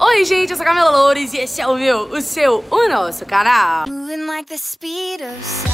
Oi, gente, eu sou a Camila Loures e esse é o meu, o seu, o nosso canal. Moving like the speed of sound.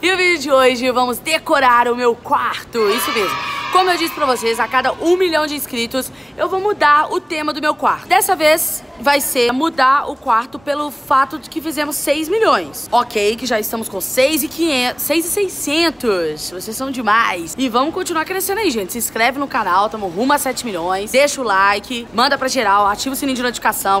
E o vídeo de hoje vamos decorar o meu quarto, isso mesmo. Como eu disse pra vocês, a cada um milhão de inscritos eu vou mudar o tema do meu quarto. Dessa vez vai ser mudar o quarto pelo fato de que fizemos 6 milhões. Ok, que já estamos com 6 e 500, 6 e 600. Vocês são demais. E vamos continuar crescendo aí, gente. Se inscreve no canal, tamo rumo a 7 milhões. Deixa o like, manda pra geral, ativa o sininho de notificação,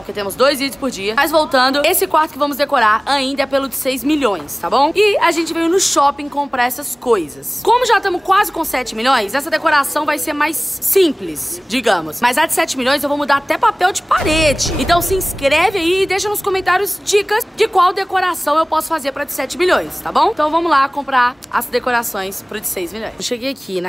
porque temos dois vídeos por dia. Mas voltando, esse quarto que vamos decorar ainda é pelo de 6 milhões, tá bom? E a gente veio no shopping comprar essas coisas. Como já estamos quase com 7 milhões, essa decoração vai ser mais simples, digamos. Mas a de 7 milhões eu vou mudar até papel de parede. Então se inscreve aí e deixa nos comentários dicas de qual decoração eu posso fazer pra de 7 milhões, tá bom? Então vamos lá comprar as decorações pro de 6 milhões. Eu cheguei aqui na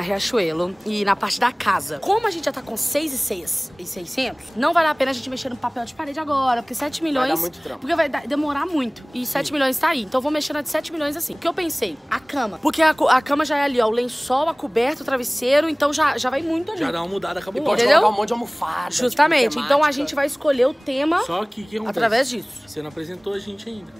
Riachuelo e na parte da casa. Como a gente já tá com 6 e 6 e 600, não vale a pena a gente mexer no papel de parede agora, porque 7 milhões... dar muito trampo. Porque vai dar- demorar muito. E 7 milhões tá aí. Então eu vou mexer na de 7 milhões assim. O que eu pensei? A cama. Porque a, a cama já é ali, ó. O lençol, a coberta, o travesseiro. Então já, já vai muito ali. Já dá uma mudada E cabulosa. pode- Pode Entendeu? colocar um monte de almofada. Justamente. tipo, então a gente vai escolher o tema Só que que através disso. Você não apresentou a gente ainda.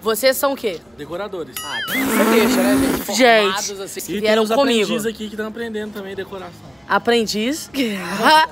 Vocês são o quê? Decoradores. Ah, você deixa, né, gente? Formados, assim. e vieram tem os comigo. aprendizes aqui que estão aprendendo também decoração. Aprendiz.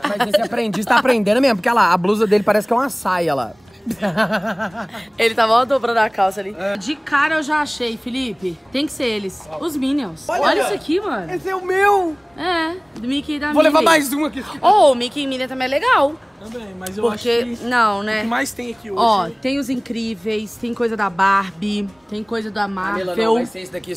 Mas esse aprendiz tá aprendendo mesmo, porque olha lá, a blusa dele parece que é uma saia lá. Ele tava ó, dobrando a calça ali. De cara eu já achei, Felipe. Tem que ser eles. Os Minions. Olha, isso aqui, mano. Esse é o meu! É, do Mickey e da Vou Minnie. levar mais um aqui. Oh, o Mickey e Minnie também é legal. Também, mas eu Porque, acho que não, o né? que mais tem aqui hoje... Ó, tem os incríveis, tem coisa da Barbie, tem coisa da Camila, Marvel. não, vai ser esse daqui,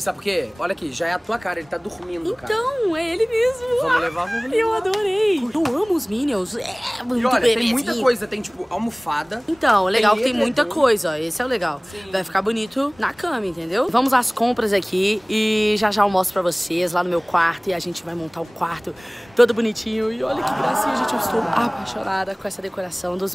sabe por quê? Olha aqui, já é a tua cara, ele tá dormindo, cara. Então, é ele mesmo. Vamos levar, vamos levar. Eu adorei. Eu amo os Minions. É, muito E olha, tem bebezinho. muita coisa, tem tipo almofada. Então, legal que tem muita coisa, ó. Esse é o legal. Vai ficar bonito na cama, entendeu? Vamos às compras aqui e já já eu mostro pra vocês lá no meu quarto e a gente vai montar o quarto todo bonitinho. E olha que gracinha, gente. Eu estou apaixonada com essa decoração dos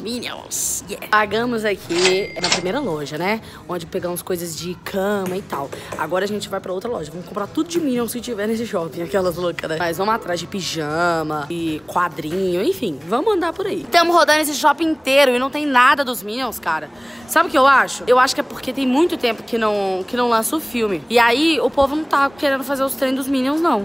Minions. Yeah. Pagamos aqui na primeira loja, né? Onde pegamos coisas de cama e tal. Agora a gente vai pra outra loja. Vamos comprar tudo de Minions que tiver nesse shopping, aquelas loucas, né? Mas vamos atrás de pijama e quadrinho, enfim. Vamos andar por aí. Estamos rodando esse shopping inteiro e não tem nada dos Minions, cara. Sabe o que eu acho? Eu acho que é porque tem muito tempo que não, que não lança o filme. E aí o povo não tá querendo fazer os treinos dos Minions, não.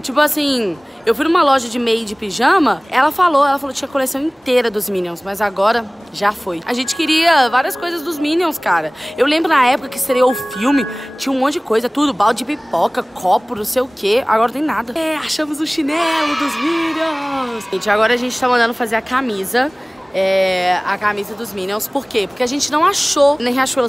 Tipo assim, eu fui numa loja de meia de pijama, ela falou, ela falou que tinha a coleção inteira dos Minions, mas agora já foi. A gente queria várias coisas dos Minions, cara. Eu lembro na época que estreou o filme, tinha um monte de coisa, tudo, balde de pipoca, copo, não sei o quê. Agora tem nada. É, achamos o chinelo dos Minions. Gente, agora a gente tá mandando fazer a camisa é, a camisa dos Minions. Por quê? Porque a gente não achou nem Riachuelo,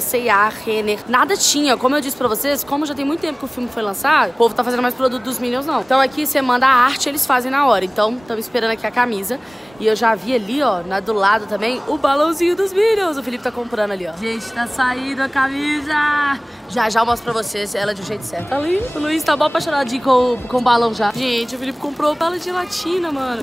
C&A, Renner, nada tinha. Como eu disse pra vocês, como já tem muito tempo que o filme foi lançado, o povo tá fazendo mais produto dos Minions, não. Então aqui você manda a arte, eles fazem na hora. Então, estamos esperando aqui a camisa. E eu já vi ali, ó, na, do lado também, o balãozinho dos Minions. O Felipe tá comprando ali, ó. Gente, tá saindo a camisa! Já já eu mostro pra vocês ela de um jeito certo. Ali, o Luiz tá bom apaixonadinho com, com o balão já. Gente, o Felipe comprou bala de latina, mano.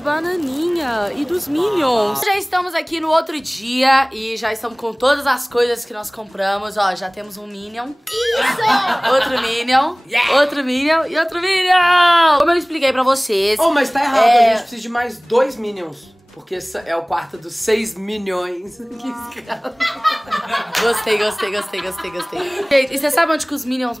Bananinha e dos Minions. Já estamos aqui no outro dia e já estamos com todas as coisas que nós compramos. Ó, já temos um Minion. Isso! outro Minion. Outro Minion e outro Minion. Como eu expliquei pra vocês. Oh, mas tá errado, É. a gente precisa de mais dois Minions. Porque esse é o quarto dos 6 milhões. Que escala. Gostei, gostei, gostei, gostei, gostei. Gente, e você sabe onde que os Minions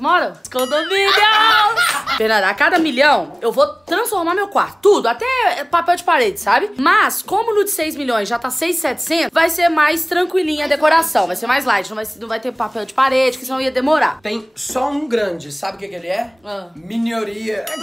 moram? Os condomínios! Fernanda, a cada milhão, eu vou transformar meu quarto. Tudo, até papel de parede, sabe? Mas, como no de 6 milhões já tá 6,700, vai ser mais tranquilinha a decoração. Vai ser mais light, não vai, não vai ter papel de parede, que senão ia demorar. Tem só um grande, sabe o que, que ele é? Ah. Minioria.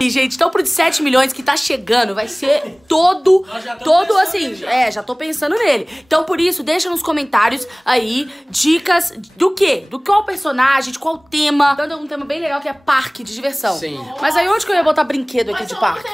E, gente, então pro de 7 milhões que tá chegando, vai ser todo, todo assim, já. é, já tô pensando nele. Então, por isso, deixa nos comentários aí dicas do quê? Do qual personagem, de qual tema. Dando um tema bem legal que é parque de diversão. Sim. Mas aí onde que eu ia botar brinquedo aqui de parque?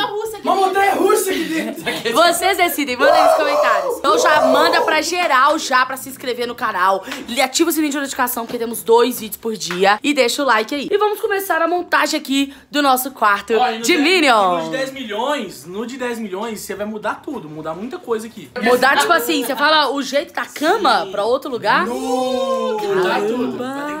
Uma montanha russa aqui dentro. Vocês decidem, manda aí nos comentários. Então já manda pra geral já pra se inscrever no canal. E ativa o sininho de notificação, porque temos dois vídeos por dia. E deixa o like aí. E vamos começar a montagem aqui do nosso quarto no de 10 Minions. Nos 10 milhões, No de 10 milhões, você vai mudar tudo, mudar muita coisa aqui. Mudar, tipo assim, você fala o jeito da cama pra outro lugar? Mudar tudo. Vai ter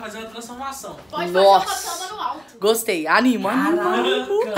fazer uma transformação. Pode Nossa. fazer uma cama no alto. Gostei. Anima, anima.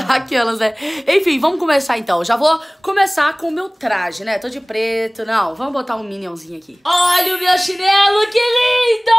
Aquelas, né? Enfim, vamos começar então. Já vou começar com o meu traje, né? Tô de preto. Não, vamos botar um Minionzinho aqui. Olha o meu chinelo, que lindo!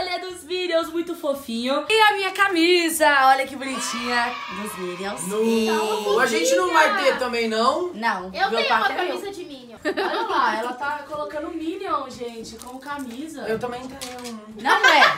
Ele é dos Minions, muito fofinho. E a minha camisa, olha que bonitinha. Dos Minions. No... A gente não vai ter também, não? Não, Eu meu tenho uma é camisa de Minion. Olha lá, ela tá colocando Minion, gente, como camisa. Eu também tenho. Não é.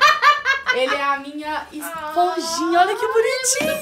Ele é a minha esponjinha. Olha que bonitinha.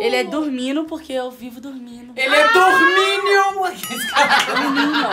Ele é dormindo porque eu vivo dormindo. Ele é Dorminion! Minion.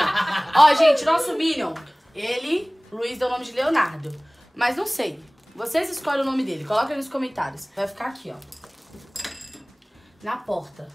Ó, gente, nosso Minion. Ele, Luiz deu o nome de Leonardo. Mas não sei. Vocês escolhem o nome dele. Coloca aí nos comentários. Vai ficar aqui, ó. Na porta.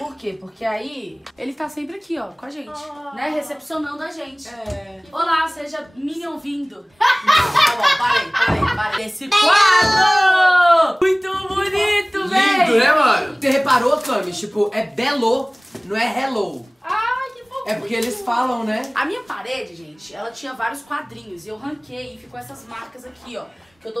Por quê? Porque aí ele tá sempre aqui, ó, com a gente. Né? Recepcionando a gente. É. Olá, seja Minion vindo. Não, tá bom, parei, parei, parei. Esse quadro! Muito bonito, velho! Lindo, né, mano? Você reparou, Camis? Tipo, é belo, não é hello. Ai, que fofo. É porque eles falam, né? A minha parede, gente, ela tinha vários quadrinhos. E eu ranquei e ficou essas marcas aqui, ó. Que eu tô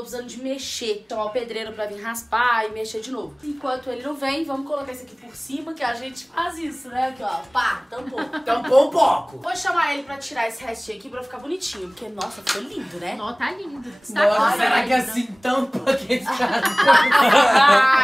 precisando de mexer. Chamar o pedreiro pra vir raspar e mexer de novo. Enquanto ele não vem, vamos colocar isso aqui por cima, que a gente faz isso, né? Aqui, ó. Pá, tampou. Tampou um pouco. Vou chamar ele pra tirar esse restinho aqui pra ficar bonitinho. Porque, nossa, ficou lindo, né? Nó, tá lindo. Nossa, Tá será que assim tampa que esse cara...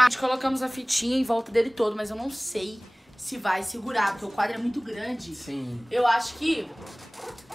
a gente colocamos a fitinha em volta dele todo, mas eu não sei se vai segurar, porque o quadro é muito grande. Sim. Eu acho que,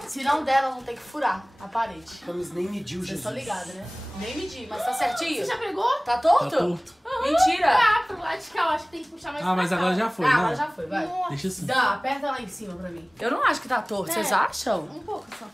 se não der, nós vamos ter que furar a parede. Camis nem mediu, Vocês Jesus. estão ligados, né? Nem medi, mas tá certinho. Você já pegou? Tá torto? Tá torto. Mentira. Ah, pro lado de cá, eu acho que tem que puxar mais Ah, pra mas cá. agora já foi, ah, né? agora já foi, vai. Nossa, Deixa assim. Dá, aperta lá em cima pra mim. Eu não acho que tá torto, É. vocês acham? um pouco só.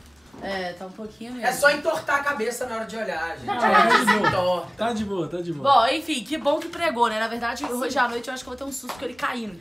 É, tá um pouquinho mesmo. É só entortar a cabeça na hora de olhar, gente. Ah, tá de boa. Tá de boa, tá de boa. Bom, enfim, que bom que pregou, né? Na verdade, hoje à noite eu acho que eu vou ter um susto com ele caindo.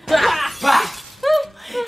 Pá!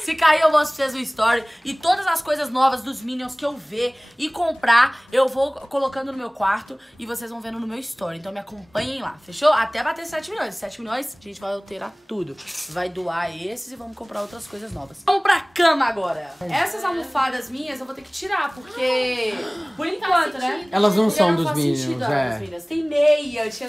Se cair, eu mostro pra vocês o story. E todas as coisas novas dos Minions que eu ver e comprar, eu vou colocando no meu quarto e vocês vão vendo no meu story. Então me acompanhem lá, fechou? Até bater 7 milhões. 7 milhões, a gente vai alterar tudo. Vai doar esses e vamos comprar outras coisas novas. Vamos pra cama agora. Essas almofadas minhas eu vou ter que tirar, porque. Por enquanto, né? Elas não são não dos Minions, sentido é. dos Minions. Tem meia, eu tinha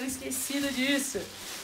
esquecido disso.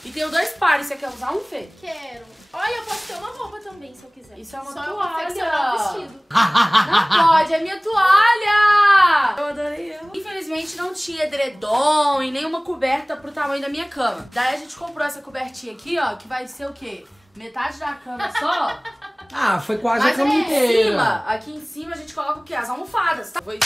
E tenho dois pares, você quer usar um, Fê? Quero. Olha, eu posso ter uma roupa também, se eu quiser. Isso é uma Só eu toalha. confeccionar o vestido. Não pode, é minha toalha! Eu adorei ela. Infelizmente não tinha edredom e nenhuma coberta pro tamanho da minha cama. Daí a gente comprou essa cobertinha aqui, ó, que vai ser o quê? Metade da cama só. Ah, foi quase Mas a cama aqui em inteira. cima, aqui em cima a gente coloca o quê? As almofadas, tá? Foi...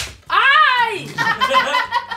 Ai!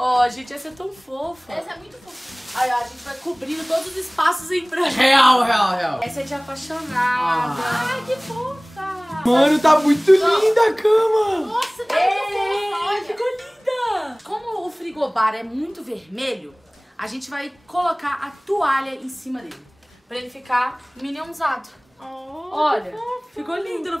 Ó, gente, essa é tão fofa. Essa é muito fofa. Aí, ó, a gente vai cobrindo todos os espaços em branco. Real, real, real. Essa é de apaixonada. Ai, que fofa. Mano, tá muito linda a cama. Nossa, tá Ei, muito fofa. Olha. ficou linda! Como o frigobar é muito vermelho, a gente vai colocar a toalha em cima dele. Pra ele ficar minionzado. Oh, Olha, ficou lindo, não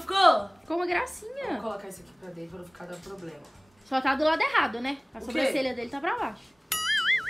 ficou? Ficou uma gracinha. Vou colocar isso aqui pra dentro pra não ficar dando problema. Só tá do lado errado, né? A O quê? sobrancelha dele tá pra baixo.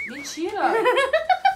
Mentira!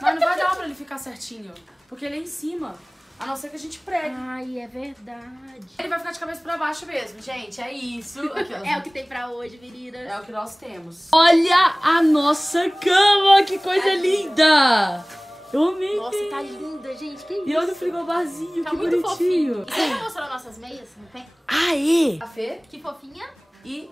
Mas não vai dar pra ele ficar certinho. Porque ele é em cima. A não ser que a gente pregue. Ai, é verdade. Ele vai ficar de cabeça pra baixo mesmo, gente. É isso. Aqui. É o que tem pra hoje, meninas. É o que nós temos. Olha a nossa cama, que coisa linda! Eu amei. Nossa, tá linda, gente. Que isso? E olha o frigobarzinho, Tá que muito bonitinho. fofinho. Você já mostrou nossas meias no pé? Aê! A Fê Que fofinha. E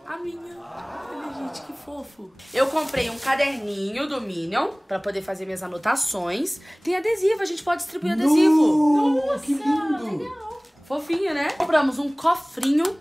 a minha. Olha, gente, que fofo. Eu comprei um caderninho do Minion pra poder fazer minhas anotações. Tem adesivo, a gente pode distribuir adesivo. Nossa, que lindo. Fofinho, né? Compramos um cofrinho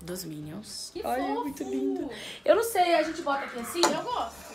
dos Minions. Que Olha, fofo. muito lindo. Eu não sei, a gente bota aqui assim? Eu gosto.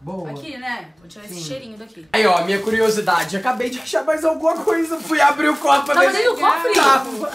Boa. Aqui, né? Vou tirar esse cheirinho daqui. Aí, ó, minha curiosidade. Acabei de achar mais alguma coisa. Fui abrir o copo Tava dentro do cofre? Tava.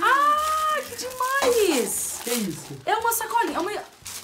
Ah, que demais! Que isso uma sacolinha, é uma,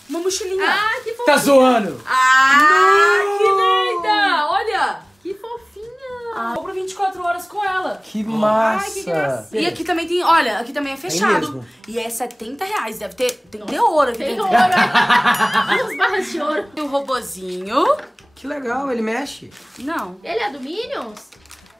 uma mochilinha. Ah, que fofinha. Tá zoando? Ah, que linda! Olha! Que fofinha. Ah, compro 24 horas com ela. Que massa. gracinha. E aqui também tem, olha, aqui também é fechado. mesmo? E é 70 reais, deve ter, tem que ter ouro aqui Tem dentro. ouro. Duas barras de ouro. Tem um robozinho. Que legal, ele mexe. Não, Ele é do Minions?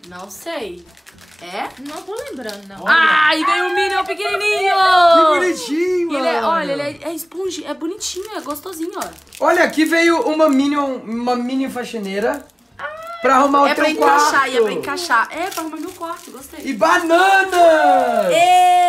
não sei. É? Não tô lembrando, não. Ah, e veio um Minion pequenininho! Que bonitinho, ele é, mano. olha, ele é, é esponja, é bonitinho, é gostosinho, ó. Olha, aqui veio uma Minion, uma mini faxineira pra arrumar o é teu pra encaixar, quarto. e é pra encaixar. É, pra arrumar meu quarto, gostei. E bananas! E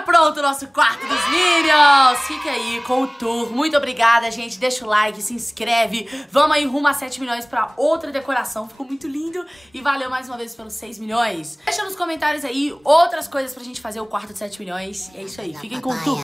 pronto o nosso quarto dos Minions! Fique aí com o tour. Muito obrigada, gente. Deixa o like, se inscreve. Vamos aí rumo a 7 milhões pra outra decoração. Ficou muito lindo. E valeu mais uma vez pelos 6 milhões. Deixa nos comentários aí outras coisas pra gente fazer o quarto de 7 milhões. E é isso aí. Fiquem com o tour.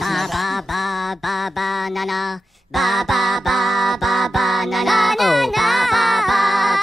ba ba ba ba banana ba ba ba ba banana oh ba ba ba ba Olha,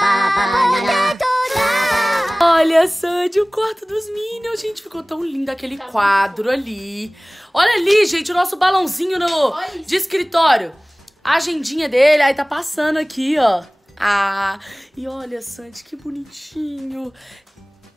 Sandy, o quarto dos Minions, gente, ficou tão lindo aquele quadro ali. Olha ali, gente, o nosso balãozinho no, de escritório. A agendinha dele, aí tá passando aqui, ó. Ah, e olha, Sandy, que bonitinho.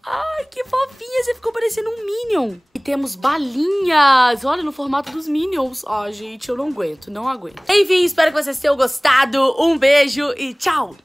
Ai, que fofinha, você ficou parecendo um Minion. E temos balinhas, olha, no formato dos Minions. Ó, gente, eu não aguento, não aguento. Enfim, espero que vocês tenham gostado. Um beijo e tchau!